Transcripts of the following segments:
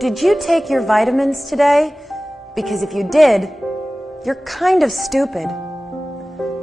Did you take your vitamins today? Because if you did, you're kind of stupid.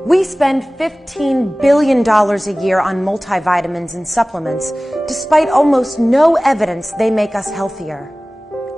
We spend $15 billion a year on multivitamins and supplements, despite almost no evidence they make us healthier.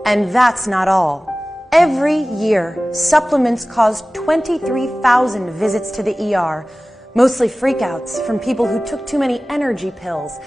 And that's not all. Every year, supplements cause 23,000 visits to the ER, mostly freakouts from people who took too many energy pills,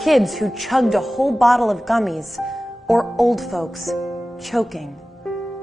kids who chugged a whole bottle of gummies, or old folks choking.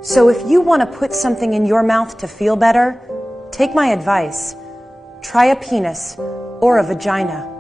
So if you want to put something in your mouth to feel better, take my advice. Try a penis or a vagina.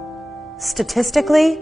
Statistically,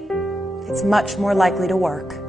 it's much more likely to work.